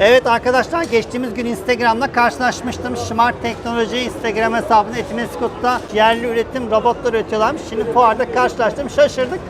Evet arkadaşlar geçtiğimiz gün Instagram'da karşılaşmıştım. Smart Teknoloji Instagram hesabında Etimeskut'ta yerli üretim robotlar üretiyorlarmış. Şimdi fuarda karşılaştım. Şaşırdık.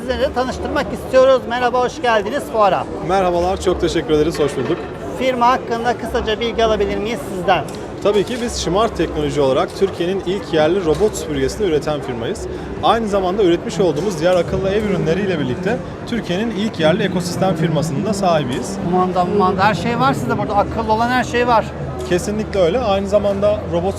Size de tanıştırmak istiyoruz. Merhaba, hoş geldiniz fuara. Merhabalar, çok teşekkür ederiz, hoş bulduk. Firma hakkında kısaca bilgi alabilir miyiz sizden? Tabii ki biz Smart Teknoloji olarak Türkiye'nin ilk yerli robot süpürgesini üreten firmayız. Aynı zamanda üretmiş olduğumuz diğer akıllı ev ürünleriyle birlikte Türkiye'nin ilk yerli ekosistem firmasının da sahibiyiz. Kumanda, kumanda her şey var sizde burada. Akıllı olan her şey var. Kesinlikle öyle. Aynı zamanda robot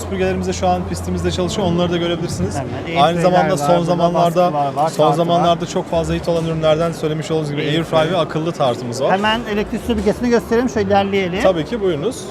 süpürgelerimiz de şu an pistimizde çalışıyor. Onları da görebilirsiniz. Hemen Aynı zamanda var, son zamanlarda var, son zamanlarda çok fazla hit olan ürünlerden söylemiş olduğunuz gibi Airfry ve akıllı tartımız var. Hemen elektrik süpürgesini gösterelim. Şöyle ilerleyelim. Tabii ki buyurunuz.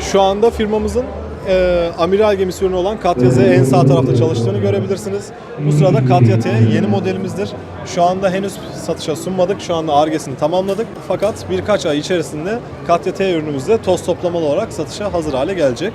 Şu anda firmamızın e, amiral gemisi ürünü olan Katya Z en sağ tarafta çalıştığını görebilirsiniz. Bu sırada Katya T yeni modelimizdir. Şu anda henüz satışa sunmadık. Şu anda argesini tamamladık. Fakat birkaç ay içerisinde Katya T ürünümüz de toz toplamalı olarak satışa hazır hale gelecek.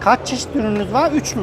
Kaç çeşit ürününüz var? 3 mü?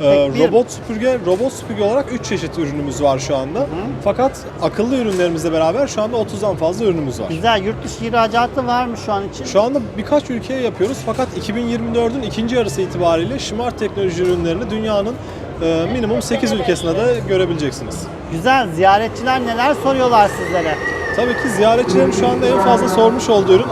Ee, bir- robot süpürge, robot süpürge olarak 3 çeşit ürünümüz var şu anda. Fakat akıllı ürünlerimizle beraber şu anda 30'dan fazla ürünümüz var. Güzel. Yurt dışı ihracatı var mı şu an için? Şu anda birkaç ülkeye yapıyoruz fakat 2024'ün ikinci yarısı itibariyle Smart teknoloji ürünlerini dünyanın e, minimum 8 ülkesinde de görebileceksiniz. Güzel. Ziyaretçiler neler soruyorlar sizlere? Tabii ki ziyaretçilerin şu anda en fazla sormuş olduğu ürün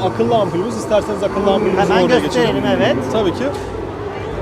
akıllı ampulümüz. İsterseniz akıllı ampulümüzü Hemen oraya gösterelim geçelim. evet. Tabii ki.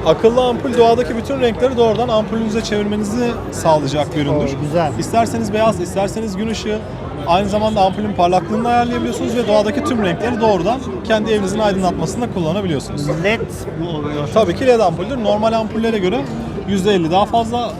Akıllı ampul doğadaki bütün renkleri doğrudan ampulünüze çevirmenizi sağlayacak bir üründür. Oo, güzel. İsterseniz beyaz, isterseniz gün ışığı. Aynı zamanda ampulün parlaklığını ayarlayabiliyorsunuz ve doğadaki tüm renkleri doğrudan kendi evinizin aydınlatmasında kullanabiliyorsunuz. LED mi oluyor? Tabii ki LED ampuldür. Normal ampullere göre %50 daha fazla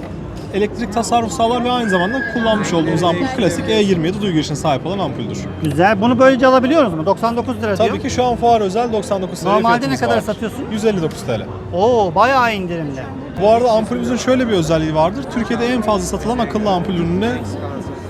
elektrik tasarruf sağlar ve aynı zamanda kullanmış olduğumuz ampul klasik E27 duygu ışığına sahip olan ampuldür. Güzel. Bunu böylece alabiliyoruz mu? 99 lira diyor. Tabii ki şu an fuar özel 99 TL Normalde fiyatımız ne kadar var. satıyorsun? 159 TL. Oo bayağı indirimli. Bu arada ampulümüzün şöyle bir özelliği vardır. Türkiye'de en fazla satılan akıllı ampul ürününü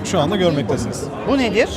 şu anda görmektesiniz. Bu nedir?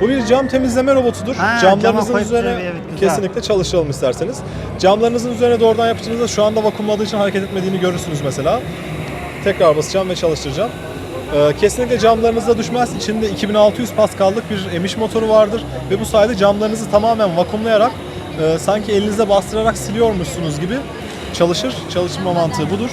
Bu bir cam temizleme robotudur. Ha, Camlarınızın cama koyup üzerine tabii, evet, güzel. kesinlikle çalıştıralım isterseniz. Camlarınızın üzerine doğrudan yapıştığınızda şu anda vakumladığı için hareket etmediğini görürsünüz mesela. Tekrar basacağım ve çalıştıracağım. Ee, kesinlikle camlarınızda düşmez. İçinde 2600 paskallık bir emiş motoru vardır ve bu sayede camlarınızı tamamen vakumlayarak e, sanki elinizle bastırarak siliyormuşsunuz gibi çalışır. Çalışma mantığı budur.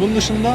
Bunun dışında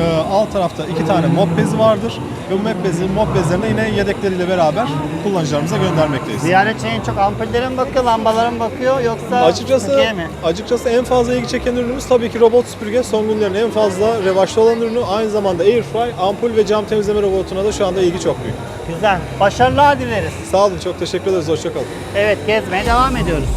e, alt tarafta iki tane mop bezi vardır ve bu mop, bezi, mop bezlerine yine yedekleriyle beraber kullanıcılarımıza göndermekteyiz. Ziyaretçi en çok ampullere mi bakıyor, lambalara mı bakıyor yoksa Açıkçası mi? açıkçası en fazla ilgi çeken ürünümüz tabii ki robot süpürge. Son günlerin en fazla revaçta olan ürünü. Aynı zamanda Airfry, ampul ve cam temizleme robotuna da şu anda ilgi çok büyük. Güzel. Başarılar dileriz. Sağ olun, çok teşekkür ederiz. Hoşçakalın. Evet gezmeye devam ediyoruz.